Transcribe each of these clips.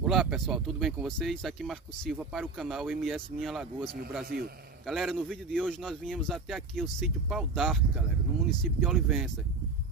Olá pessoal, tudo bem com vocês? Aqui Marco Silva para o canal MS Minha Lagoas, meu Brasil. Galera, no vídeo de hoje nós viemos até aqui o sítio Pau d'Arco, galera, no município de Olivença.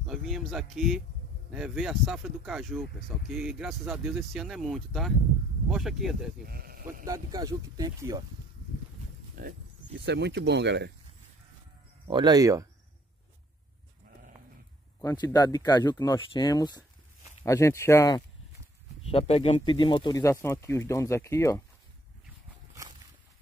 Nós viemos aqui né, ver a safra do caju, pessoal, que graças a Deus esse ano é muito, tá? Mostra aqui, Andrezinho, a quantidade de caju que tem aqui, ó. É, isso é muito bom, galera. Olha aí, ó. Quantidade de caju que nós temos. A gente já já pegamos, pedimos autorização aqui, os donos aqui, ó.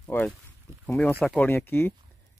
Olha, arrumei uma sacolinha aqui.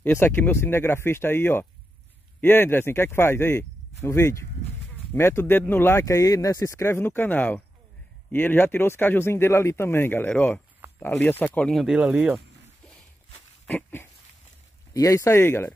Esse aqui meu cinegrafista aí, ó. E aí, André, assim, o que é que faz aí no vídeo? Mete o dedo no like aí, né? Se inscreve no canal. E ele já tirou os cajuzinhos dele ali também, galera, ó. Tá ali a sacolinha dele ali, ó. E é isso aí, galera.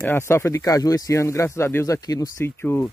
É a safra de caju esse ano, graças a Deus, aqui no sítio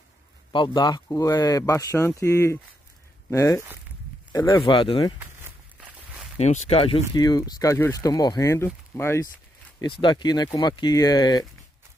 Pau d'Arco é bastante né, elevada, né? Tem uns caju que os caju estão morrendo, mas esse daqui, né, como aqui é,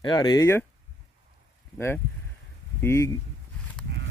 é areia, né? E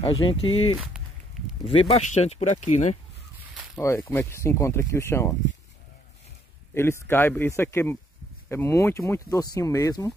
a gente vê bastante por aqui, né? Olha como é que se encontra aqui o chão, ó. Eles caem, isso aqui é, é muito, muito docinho mesmo.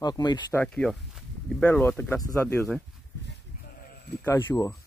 Olha como ele está aqui, ó. De belota, graças a Deus, né? De caju, ó.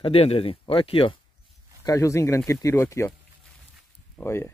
Cadê, Andrezinho? Olha aqui, ó. O cajuzinho grande que ele tirou aqui, ó. Olha.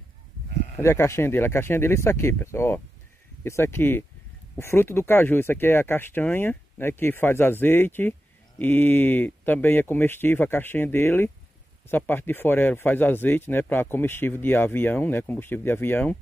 Cadê a caixinha dele? A caixinha dele é isso aqui, pessoal, ó. Isso aqui, o fruto do caju. Isso aqui é a castanha, né? Que faz azeite. E também é comestível a caixinha dele. Essa parte de fora é, faz azeite, né? Para combustível de avião, né? Combustível de avião.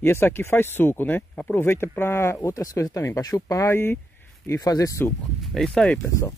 E esse aqui faz suco, né? Aproveita para outras coisas também. Para chupar e, e fazer suco. É isso aí, pessoal.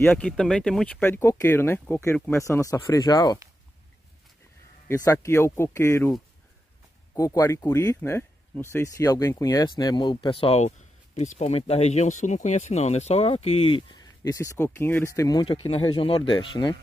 E aqui também tem muitos pés de coqueiro, né? Coqueiro começando a safrejar, ó. Esse aqui é o coqueiro cocoaricuri, né? Não sei se alguém conhece, né? O pessoal, principalmente da região sul, não conhece não, né? Só que esses coquinhos, eles têm muito aqui na região nordeste, né?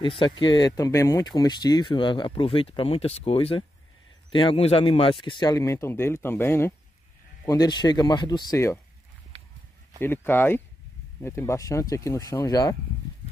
Esse aqui é também muito comestível, aproveita para muitas coisas. Tem alguns animais que se alimentam dele também, né? Quando ele chega mais do C, ó. Ele cai né? Tem bastante aqui no chão já.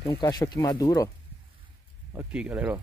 Tem um cacho aqui maduro, ó. Aqui, galera, ó.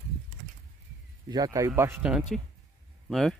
Já caiu bastante, né?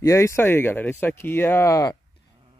E é isso aí, galera. Isso aqui é a,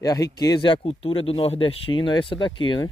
é a riqueza e a cultura do nordestino. É essa daqui, né?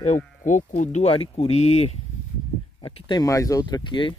É o coco do Aricuri. Aqui tem mais outra aqui.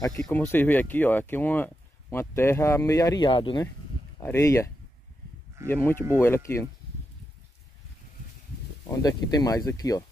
Aqui, como vocês veem aqui, ó. Aqui é uma, uma terra meio areado, né? Areia. E é muito boa ela aqui, né? Onde aqui tem mais? Aqui, ó.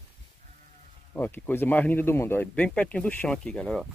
Ó, que coisa mais linda do mundo, ó. Bem pertinho do chão aqui, galera, ó.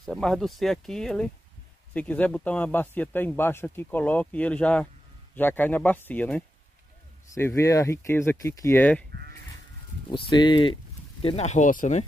Isso é mais do C aqui, ele... Se quiser botar uma bacia até embaixo aqui, coloque e ele já, já cai na bacia, né? Você vê a riqueza aqui que é você ter na roça, né?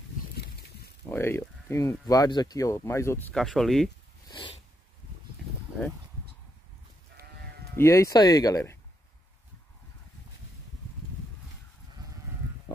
Olha aí, ó. Tem vários aqui, ó. Mais outros cachos ali. Né? E é isso aí, galera.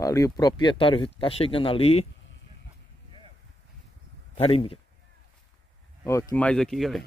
Ali o proprietário está chegando ali. Peraí, Ó, que mais aqui, galera.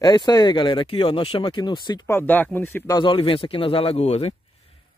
É isso aí, galera. Aqui, ó, nós chamamos aqui no sítio Paldaco, município das Olivenças, aqui nas Alagoas, hein?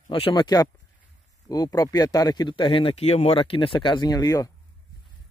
Nós chamamos aqui a, o proprietário aqui do terreno aqui, eu moro aqui nessa casinha ali, ó.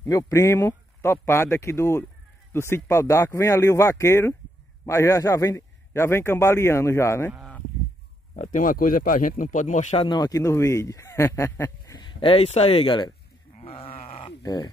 Meu primo, topado aqui do, do sítio Paldaco. Vem ali o vaqueiro, mas já, já, vem, já vem cambaleando já, né? Ah. Tem uma coisa pra gente não pode mostrar não aqui no vídeo. é isso aí, galera. É.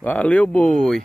Valeu, boi.